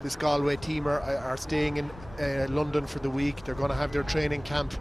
This Galway team are, are staying in uh, London for the week. They're going to have their training camp,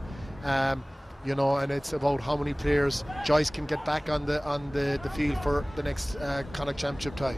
um, you know, and it's about how many players Joyce can get back on the on the, the field for the next uh, Connacht Championship tie.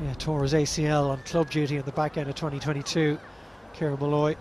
Yeah, tore his ACL on club duty in the back end of 2022, Kieran Molloy.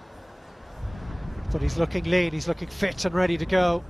But he's looking lean, he's looking fit and ready to go.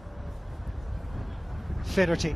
Finnerty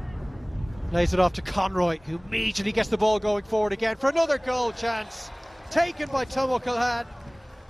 lays it off to Conroy, who immediately gets the ball going forward again for another goal chance. Taken by Tomo Culhane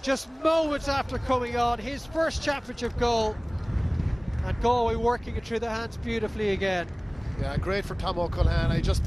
just moments after coming on, his first championship goal. And Galway working it through the hands beautifully again. Yeah, great for Tomo Culhane. I just